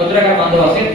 पत्रकार बांधव असेल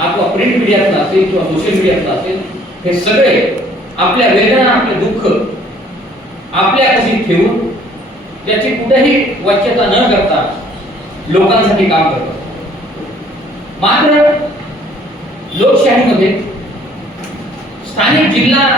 आपला प्रिंट मीडियातला असेल किंवा सोशल मीडियातला असेल हे सगळे आपल्या वेदना आपले दुःख आपल्या कशी ठेवून त्याची कुठेही वाच्यता न करता लोकांसाठी काम करतात. मात्र लोकशाहीमध्ये स्थानिक जिल्हा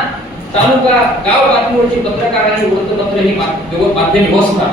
तालुका गाव पातळीवरची पत्रकारांची वृत्तपत्र ही माध्यम व्यवस्था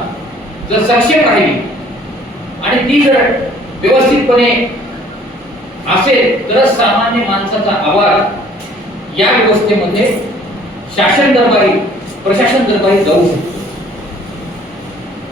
जर सक्षम राहिली आणि ती जर व्यवस्थितपणे असेल तरच सामान्य माणसाचा आवाज या व्यवस्थेमध्ये शासन दरबारी प्रशासन दरबारी जाऊ शकतो.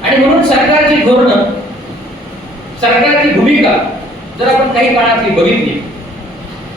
आणि म्हणून सरकारची धोरणं सरकारची भूमिका जर आपण काही काळातली बघितली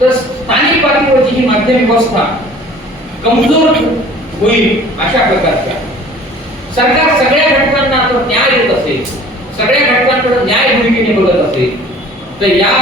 तर स्थानिक पातळीवरची ही माध्यम व्यवस्था कमजोर होईल अशा प्रकारच्या. सरकार सगळ्या घटकांना जर न्याय देत असेल सगळ्या घटकांकडे न्याय भूमिकेने बघत असेल तर या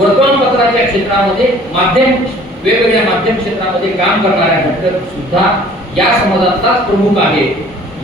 वर्तमानपत्राच्या क्षेत्रामध्ये माध्यम वेगवेगळ्या माध्यम क्षेत्रामध्ये काम करणाऱ्या घटक सुद्धा या समाजातलाच प्रमुख आहे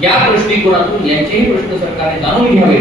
या दृष्टिकोनातून यांचेही प्रश्न सरकारने जाणून घ्यावे.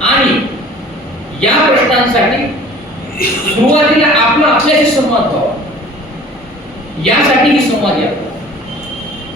आणि या प्रश्नांसाठी सुरुवातीला आपला आपल्याशी संवाद व्हावा. यासाठी ही संवाद या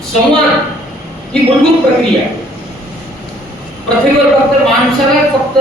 संवाद ही मूलभूत प्रक्रिया आहे. पृथ्वीवर फक्त माणसाला फक्त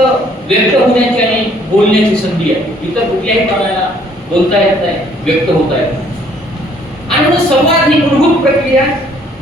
व्यक्त होण्याची आणि बोलण्याची संधी आहे. इतर कुठल्याही कामाला बोलता येत नाही व्यक्त होता येत नाही. आणि म्हणून संवाद ही मूलभूत प्रक्रिया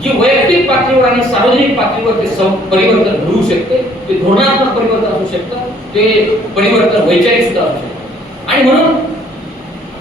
जी वैयक्तिक पातळीवर आणि सार्वजनिक पातळीवर ते परिवर्तन घडवू शकते ते धोरणात्मक परिवर्तन असू शकतं ते परिवर्तन वैचारिक सुद्धा असू शकतं. आणि म्हणून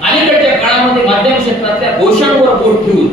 अलीकडच्या काळामध्ये माध्यम क्षेत्रातल्या दोषांवर बोट ठेवून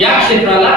या क्षेत्राला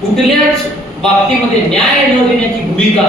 कुठल्याच बाबतीमध्ये न्याय न देण्याची भूमिका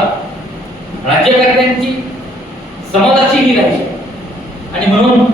राज्यकर्त्यांची समाजाची ही राहील आणि म्हणून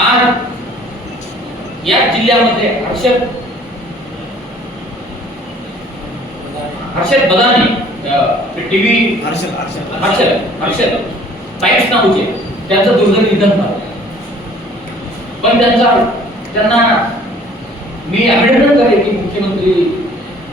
आज या जिल्ह्यामध्ये हर्षद हर्षद बदाने टीव्ही हर्षल हर्षद हर्षद. टाइम्स नावाचे त्यांचं दुर्दैवी निधन झालं. पण त्यांचा त्यांना मी अभिनंदन करेन की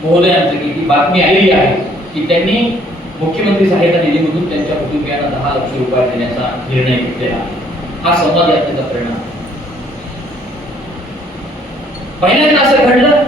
मुख्यमंत्री महोदयांचं की ती बातमी आलेली आहे की त्यांनी मुख्यमंत्री सहायता निधीमधून त्यांच्या कुटुंबियांना दहा लक्ष रुपये देण्याचा निर्णय घेतलेला हा संवाद यात्रेचा परिणाम पहिल्यांदा असं घडलं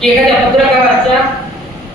की एखाद्या पत्रकाराच्या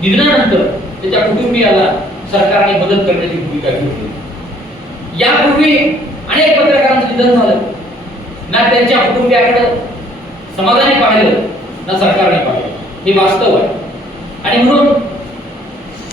निधनानंतर त्याच्या कुटुंबियाला सरकारने मदत करण्याची भूमिका घेतली यापूर्वी अनेक पत्रकारांचं निधन झालं. ना त्यांच्या कुटुंबियाकडे समाजाने पाहिलं ना सरकारने पाहिलं. हे वास्तव आहे. आणि म्हणून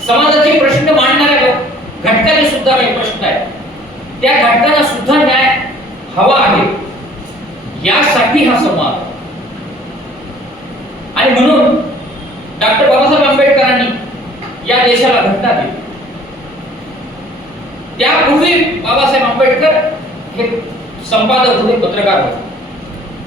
समाजाचे प्रश्न मांडणाऱ्या घटकाने सुद्धा काही प्रश्न आहे त्या घटकांना सुद्धा न्याय हवा आहे. यासाठी हा संवाद. आणि म्हणून डॉक्टर बाबासाहेब आंबेडकरांनी या देशाला घटना दिली. त्यापूर्वी बाबासाहेब आंबेडकर हे संपादक होते पत्रकार होते.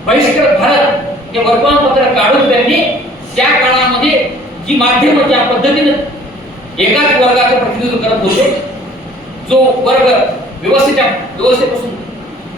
बहिष्कृत भारत हे वर्तमानपत्र काढून त्यांनी त्या काळामध्ये जी माध्यम ज्या पद्धतीने एकाच वर्गाचं प्रतिनिधित्व करत होते जो वर्ग व्यवस्थेच्या व्यवस्थेपासून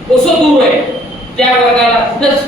कोसो दूर आहे त्या वर्गाला कुठंच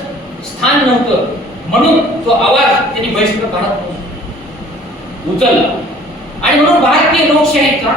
स्थान नव्हतं. म्हणून तो आवाज त्यांनी बहिष्कृत भारत उचलला. आणि म्हणून भारतीय लोकशाहीचा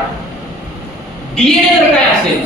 डीएनए जर काय असेल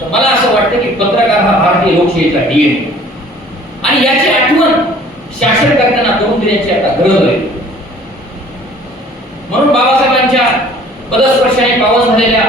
तर मला असं वाटतं की पत्रकार हा भारतीय लोकशाहीचा डीएनए आणि याची आठवण शासन करताना करून देण्याची आता गरज आहे. म्हणून बाबासाहेबांच्या पदस्पर्शाने पावन झालेल्या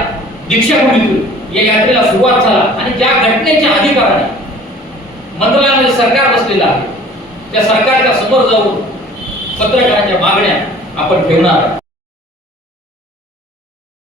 दीक्षाभूमीतून या यात्रेला सुरुवात झाला. आणि ज्या घटनेच्या अधिकाराने मंत्रालयामध्ये सरकार बसलेलं आहे त्या सरकारच्या समोर जाऊन पत्रकारांच्या मागण्या आपण ठेवणार आहोत.